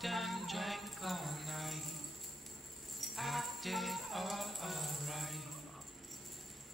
Smoked and drank all night. Acted all alright.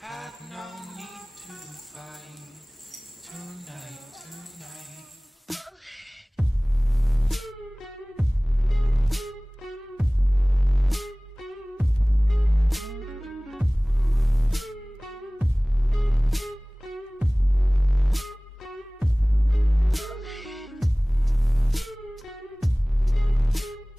Had no need to fight tonight.